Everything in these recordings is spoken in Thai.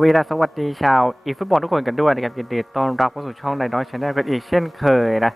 สวีดัสสวัสดีชาวอีฟุตบอลทุกคนกันด้วยนะครับยินดีต้อนรับเข้าสู่ช่องในน้อยชาแนลกันอีกเช่นเคยนะ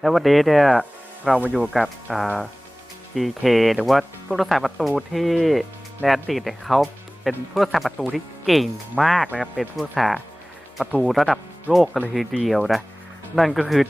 และวันนี้เนี่ยเรามาอยู่กับ GK หรือว่าผู้รักษาประตูที่ในอดีตเนี่ยเขาเป็นผู้รักษาประตูที่เก่งมากนะครับเป็นผู้รักษาประตูระดับโลกกันเลยทีเดียวนะนั่นก็คือ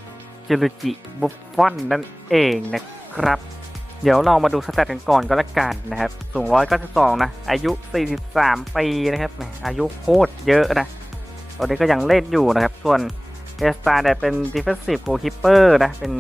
จิรุจิบุฟฟอนนั่นเองนะครับ เดี๋ยวเรามาดูสแตทกันก่อนก็แล้วกันนะครับสูง192 นะ อายุ 43 ปีนะครับอายุโคตรเยอะนะ ตอนนี้ก็ยังเล่นอยู่นะครับ ส่วนเอสตาเนี่เป็น defensive goalkeeper นะ เป็น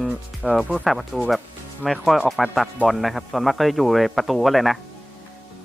ผู้รักษาประตูแบบไม่ค่อยออกมาตัดบอลนะครับ ส่วนมากก็จะอยู่ในประตูก็เลยนะ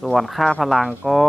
ส่วนค่าพลังก็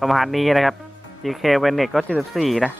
ประมาณนี้นะครับ GK w e n n e t ก็ 74 นะ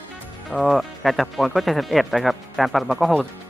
ก็การจับบอลก็ 71 นะครับ การปัดบอลก็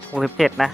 67 นะ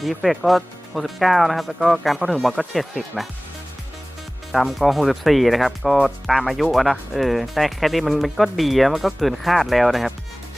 ดีเฟกก็ 69 นะครับ แล้วก็การเข้าถึงบอลก็ 70 นะตามก็64 นะครับ ก็ตามอายุอะนะเออแต่แค่นี้มันมันก็ดีแล้วมันก็เกินคาดแล้วนะครับ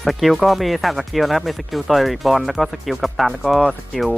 สกิลก็มีสามสกิลนะครับ มีสกิลต่อยบอล แล้วก็สกิลกัปตัน แล้วก็สกิล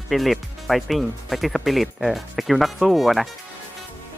สปิริตไฟติ้งไฟติ้งสปิริต เออ สกิลนักสู้นะ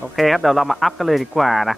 โอเคครับ เดี๋ยวเรามาอัพกันเลยดีกว่านะ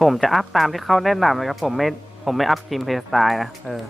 ผมจะอัพตามที่เขาแนะนำนะครับ ผมไม่ ผมไม่อัพทีมเพย์สไตล์นะ เออ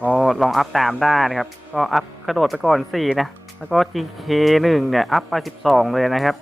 ก็ลองอัพตามได้นะครับ ก็อัพกระโดดไปก่อน4นะ แล้วก็ GK 1 เนี่ย อัพไป 12 เลยนะครับ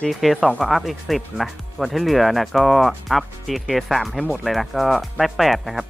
GK 2 ก็อัพอีก 10 นะ ส่วนที่เหลือเนี่ยก็อัพ GK 3 ให้หมดเลยนะ ก็ได้ 8 นะครับ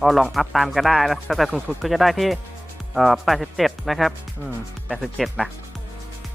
ก็ลองอัพตามก็ได้นะแต่สูงสุดก็จะได้ที่เอ่อ87 นะครับ อืม 87 นะ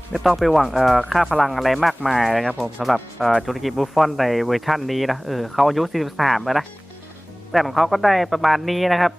ไม่ต้องไปหวังเอ่อค่าพลังอะไรมากมายนะครับผมสำหรับเอ่อจุลกิจบุฟฟอนในเวอร์ชันนี้นะ เออเขาอายุ 43 แล้วนะ แต่ของเขาก็ได้ประมาณนี้นะครับ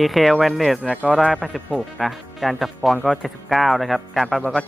EK w e n n e s เนี่ยก็ได้ 86 นะ การจับบอลก็ 79 นะครับ การปัดบอลก็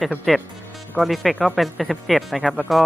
77 ก็ดีเฟกก็เป็น 77 นะครับ แล้วก็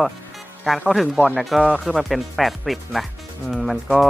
การเข้าถึงบอลเนี่ยก็ขึ้นมาเป็น 80 นะ อืม มันก็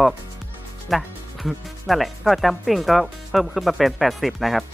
นะนั่นแหละ ก็จัมปิ้งก็เพิ่มขึ้นมาเป็น 80 นะครับ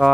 ก็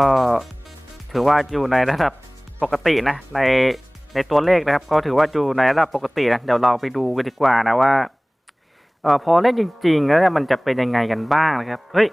ถือว่าอยู่ในระดับปกตินะ ในในตัวเลขนะครับ ก็ถือว่าอยู่ในระดับปกตินะ เดี๋ยวเราไปดูกันดีกว่านะว่า เออพอเล่นจริงๆ แล้วมันจะเป็นยังไงกันบ้างนะครับ เฮ้ย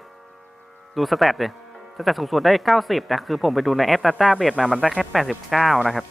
ดูสแตทเลยสแตทสูงสุดได้ 90 นะ คือผมไปดูในแอป Database มา มันได้แค่ 89 นะครับ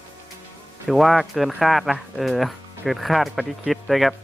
ถือว่าเกินคาดนะ เออ เกินคาดกว่าที่คิดนะครับ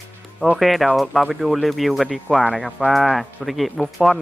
โอเค เดี๋ยวเราไปดูรีวิวกันดีกว่านะครับ ว่าธุรกิจบุฟฟอน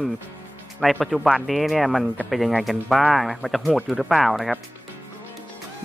ในปัจจุบันนี้เนี่ยมันจะเป็นยังไงกันบ้างนะ มันจะโหดอยู่หรือเปล่านะครับ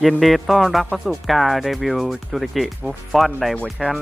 ยินดีต้อนรับเข้าสู่การรีวิวจูริจิบุฟฟอนในเวอร์ชัน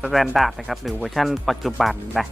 สแตนดาร์ดนะครับหรือเวอร์ชันปัจจุบันนะ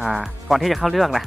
อ่าก่อนที่จะเข้าเรื่องนะ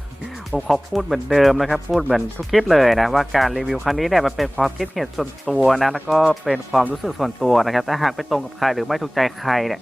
ผมขอพูดเหมือนเดิมนะครับ พูดเหมือนทุกคลิปเลยนะว่าการรีวิวครั้งนี้เนี่ยมันเป็นความคิดเห็นส่วนตัวนะแล้วก็เป็นความรู้สึกส่วนตัวนะครับถ้าหากไม่ตรงกับใครหรือไม่ถูกใจใครเนี่ย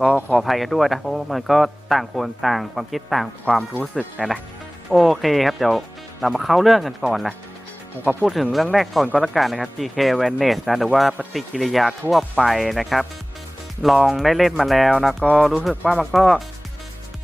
ก็ขออภัยกันด้วยนะเพราะว่ามันก็ต่างคนต่างความคิดต่างความรู้สึกนะนะโอเคครับเดี๋ยวเรามาเข้าเรื่องกันก่อนนะผมขอพูดถึงเรื่องแรกก่อนก็แล้วกันนะครับ GK w e n n e s นะหรือว่าปฏิกิริยาทั่วไปนะครับ ลองได้เล่นมาแล้วนะก็รู้สึกว่ามันก็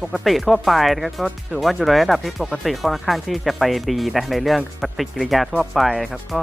ปกติทั่วไปนะครับก็ถือว่าอยู่ในระดับที่ปกติค่อนข้างที่จะไปดีนะในเรื่องปฏิกิริยาทั่วไปนะครับก็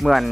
เหมือน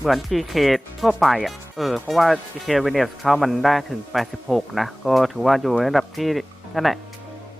เหมือน GK ทั่วไปอะเออเพราะว่า GK w e n n e s เขามันได้ถึง 86 นะ ก็ถือว่าอยู่ในระดับที่นั่นแหละ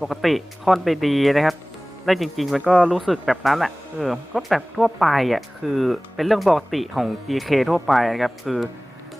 ปกติค่อนไปดีนะครับ ได้จริง ๆ มันก็รู้สึกแบบนั้นอะเออก็แบบทั่วไปอะคือเป็นเรื่องปกติของ GK ทั่วไปนะครับคือ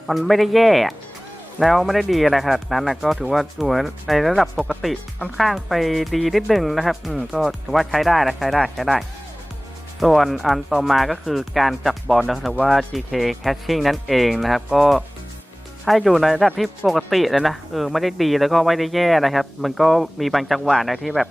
มันไม่ได้แย่ แล้วไม่ได้ดีอะไรขนาดนั้นนะก็ถือว่าอยู่ในระดับปกติค่อนข้างไปดีนิดหนึ่งนะครับอืมก็ถือว่าใช้ได้นะใช้ได้ใช้ได้ ส่วนอันต่อมาก็คือการจับบอลนะครับหรือว่า GK catching นั่นเองนะครับ ก็ถ้อยู่ในระดับที่ปกติเลยนะเออไม่ได้ดีแล้วก็ไม่ได้แย่นะครับ มันก็มีบางจังหวะนะที่แบบ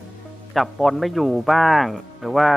จับบอลไม่อยู่บ้าง หรือว่า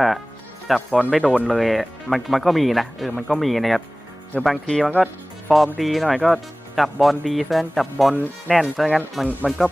จับบอลไม่โดนเลย มันมันก็มีนะเออมันก็มีนะครับหรือบางทีมันก็ฟอร์มดีหน่อยก็ จับบอลดีซะงั้นจับบอลแน่นซะงั้นมันมันก็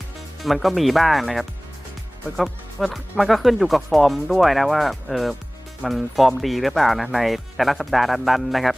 มันก็มีบ้างนะครับ มันก็มันมันก็ขึ้นอยู่กับฟอร์มด้วยนะว่าเออมันฟอร์มดีหรือเปล่านะในแต่ละสัปดาห์นั้นๆนะครับ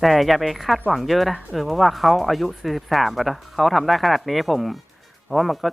แต่อย่าไปคาดหวังเยอะนะเออเพราะว่าเขาอายุ 43แล้วนะเขาทำได้ขนาดนี้ผมเพราะว่ามันก็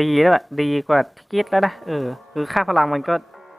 ดีแล้วดีกว่าที่คิดแล้วนะเออคือค่าพลังมันก็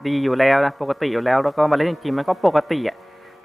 ดีอยู่แล้วนะปกติอยู่แล้วแล้วก็มาเล่นจริงๆมันก็ปกติอะ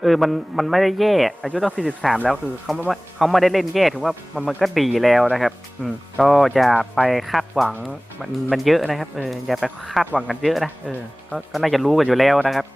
เออมันมันไม่ได้แย่ อายุต้อง43 แล้วคือเขาไม่เขาไม่ได้เล่นแย่ถือว่ามันมันก็ดีแล้วนะครับ อืมก็อย่าไปคาดหวังมันมันเยอะนะครับเอออย่าไปคาดหวังกันเยอะนะเออก็ก็น่าจะรู้กันอยู่แล้วนะครับ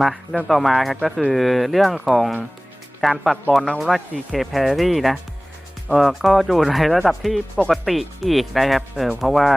มาเรื่องต่อมาครับก็คือเรื่องของการปัดบอลนะว่า GK Parry นะเออก็อยู่ในระดับที่ปกติอีกนะครับเออเพราะว่า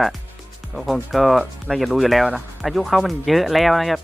ก็คงก็น่าจะรู้อยู่แล้วนะอายุเขามันเยอะแล้วนะครับ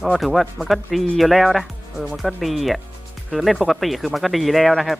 ก็ถือว่ามันก็ดีอยู่แล้วนะ ออมันก็ดีอะคือเล่นปกติคือมันก็ดีแล้วนะครับ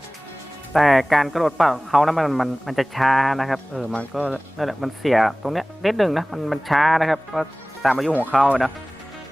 แต่การกระโดดป่าของเขานะมันมันมันจะช้านะครับ เออมันก็นั่นแหละมันเสียตรงเนี้ยนิดหนึ่งนะมันมันช้านะครับก็ตามอายุของเขานะ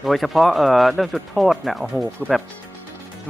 โดยเฉพาะเออเรื่องจุดโทษเนี่ยโอ้โหคือแบบ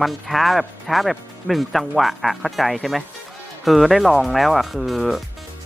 มันช้าแบบช้าแบบหนึ่งจังหวะอะเข้าใจใช่ไหมคือได้ลองแล้วอะคือ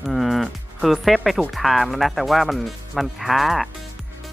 อืมคือเซฟไปถูกทางแล้วนะแต่ว่ามันมันช้า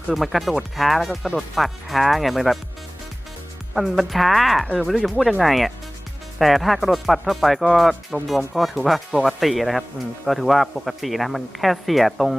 คือมันกระโดดช้าแล้วก็กระโดดปัดช้าไงมันแบบ มันมันช้า เออไม่รู้จะพูดยังไงอะแต่ถ้ากระโดดปัดทั่วไปก็รวมๆก็ถือว่าปกตินะครับ อืมก็ถือว่าปกตินะ มันแค่เสียตรง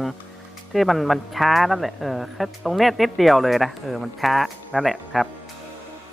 ที่มันมันช้านั่นแหละ เออแค่ตรงเนี้ยนิดเดียวเลยนะ เออ มันช้านั่นแหละครับ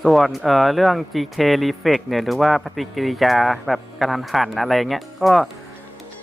ส่วนเอ่อเรื่อง GK Reflex เนี่ย หรือว่าปฏิกิริยาแบบกระทันหันอะไรเงี้ย ก็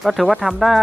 ก็ถือว่าทำได้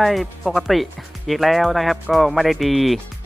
ปกติอีกแล้วนะครับ ก็ไม่ได้ดี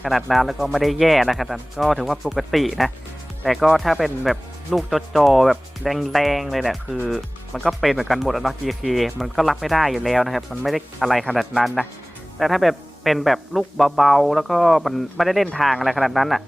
ขนาดนั้นแล้วก็ไม่ได้แย่นะครับก็ถือว่าปกตินะ แต่ก็ถ้าเป็นแบบ ลูกโจๆแบบแรงๆเลยเนี่ยคือ มันก็เป็นเหมือนกันหมดอะเนาะ GK มันก็รับไม่ได้อยู่แล้วนะครับ มันไม่ได้อะไรขนาดนั้นนะ แต่ถ้าแบบเป็นแบบลูกเบาๆ แล้วก็มันไม่ได้เล่นทางอะไรขนาดนั้นอะ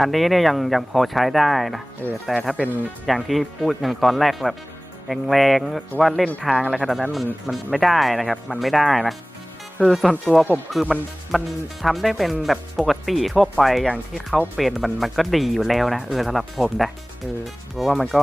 อันนี้เนี่ยยังยังพอใช้ได้นะเออแต่ถ้าเป็นอย่างที่พูดอย่างตอนแรกแบบแรงๆหรือว่าเล่นทางอะไรขนาดนั้นมันมันไม่ได้นะครับ มันไม่ได้นะ คือส่วนตัวผมคือมันมันทำได้เป็นแบบปกติทั่วไปอย่างที่เขาเป็นมันมันก็ดีอยู่แล้วนะเออสำหรับผมนะเออเพราะว่ามันก็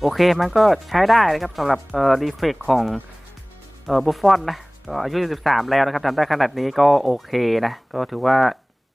โอเคมันก็ใช้ได้นะครับสำหรับเอ่อดีเฟกของเอ่อบุฟฟอนนะก็อายุ 13 แล้วนะครับทำได้ขนาดนี้ก็โอเคนะ ก็ถือว่า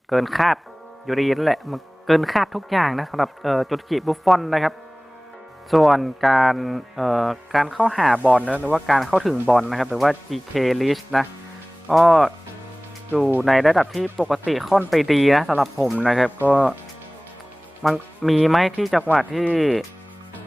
เกินคาดอยู่ดีนั่นแหละมันเกินคาดทุกอย่างนะสำหรับเอ่อจุดกิบุฟฟอนนะครับ ส่วนการเอ่อการเข้าหาบอลนะหรือว่าการเข้าถึงบอลนะครับ หรือว่า GK list นะ ก็อยู่ในระดับที่ปกติค่อนไปดีนะสำหรับผมนะครับก็มันมีไหมที่จังหวะที่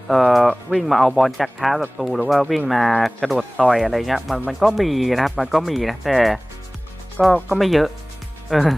เอ่อวิ่งมาเอาบอลจากเท้าศัตรูหรือว่าวิ่งมากระโดดต่อยอะไรเงี้ยมันมันก็มีนะครับ มันก็มีนะแต่ก็ก็ไม่เยอะเออ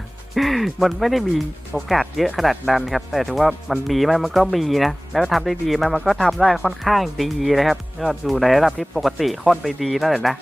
มันไม่ได้มีโอกาสเยอะขนาดนั้นครับ แต่ถือว่ามันมีไหมมันก็มีนะแล้วทำได้ดีไหมมันก็ทำได้ค่อนข้างดีนะครับก็อยู่ในระดับที่ปกติค่อนไปดีนั่นแหละนะ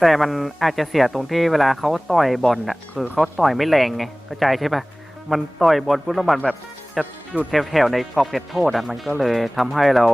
แต่มันอาจจะเสียตรงที่เวลาเขาต่อยบอลอะ คือเขาต่อยไม่แรงไงเข้าใจใช่ปะมันต่อยบอลปุ๊บแล้วมันแบบจะอยู่แถวๆในกรอบเขตโทษอะ มันก็เลยทำให้เรา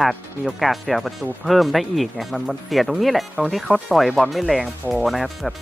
อาจมีโอกาสเสียประตูเพิ่มได้อีกไงมันมันเสียตรงนี้แหละ ตรงที่เขาต่อยบอลไม่แรงพอนะครับแบบ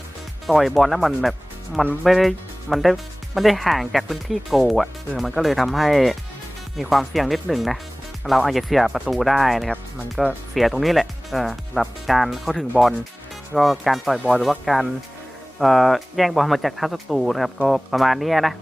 ต่อยบอลแล้วมันแบบมันไม่ได้มันได้มันได้ห่างจากพื้นที่โกอะเออมันก็เลยทำให้มีความเสี่ยงนิดหนึ่งนะเราอาจจะเสียประตูได้นะครับ มันก็เสียตรงนี้แหละเออสำหรับการเข้าถึงบอล ก็การต่อยบอลหรือว่าการเอ่อแย่งบอลมาจากท้าศัตรูนะครับก็ประมาณนี้นะ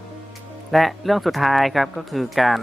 และเรื่องสุดท้ายครับก็คือการ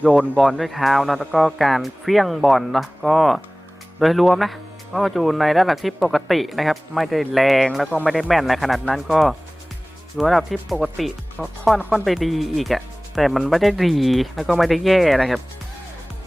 โยนบอลด้วยเท้าเนอะแล้วก็การเฟี้ยงบอลเนาะก็โดยรวมนะก็อยู่ในระดับที่ปกตินะครับ ไม่ได้แรงแล้วก็ไม่ได้แม่นอะไรขนาดนั้นก็อยู่ระดับที่ปกติก็ค่อนค่อนไปดีอีกอะแต่มันไม่ได้ดีแล้วก็ไม่ได้แย่นะครับ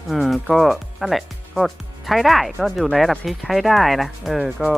อืมก็นั่นแหละก็ ใช้ได้ก็อยู่ในระดับที่ใช้ได้นะ เออ ก็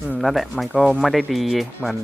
อืมนั่นแหละมันก็ไม่ได้ดีเหมือน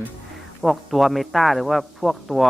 พวกตัวเมตาหรือว่าพวกตัว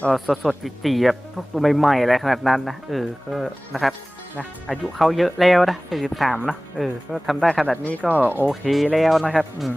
เออสดสดๆจีๆแบบพวกตัวใหม่ๆอะไรขนาดนั้นนะเออก็นะครับนะอายุเขาเยอะแล้วนะ43นะเออก็ทำได้ขนาดนี้ก็โอเคแล้วนะครับ อืม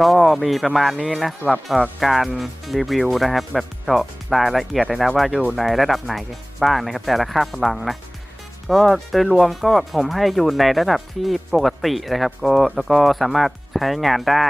ก็มีประมาณนี้นะสำหรับการรีวิวนะครับ แบบเจาะรายละเอียดเลยนะว่าอยู่ในระดับไหนบ้างนะครับ แต่ละค่าพลังนะ ก็โดยรวมก็ผมให้อยู่ในระดับที่ปกตินะครับก็แล้วก็สามารถใช้งานได้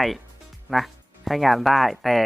นะใช้งานได้แต่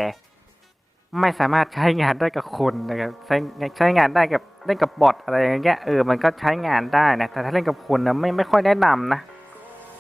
ไม่สามารถใช้งานได้กับคนนะครับใช้ใช้งานได้กับเล่นกับบอทอะไรอย่างเงี้ยเออมันก็ใช้งานได้นะแต่ถ้าเล่นกับคนนะไม่ไม่ค่อยแนะนำนะ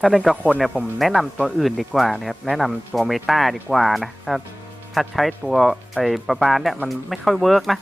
ถ้าเล่นกับคนเนี่ยผมแนะนำตัวอื่นดีกว่านะครับแนะนำตัวเมตาดีกว่านะถ้าถ้าใช้ตัวไอ้ประมาณเนี่ยมันไม่ค่อยเวิร์กนะ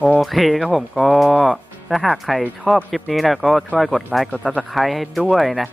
โอเคครับผมก็ ถ้าหากใครชอบคลิปนี้นะก็ช่วยกดไลค์กด subscribe ให้ด้วยนะ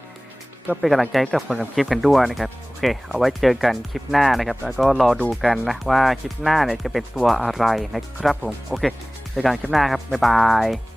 ก็เป็นกำลังใจให้กับคนทำคลิปกันด้วยนะครับโอเค เอาไว้เจอกันคลิปหน้านะครับ แล้วก็รอดูกันนะว่าคลิปหน้าเนี่ยจะเป็นตัวอะไรนะครับผมโอเคเจอกันคลิปหน้าครับบ๊ายบาย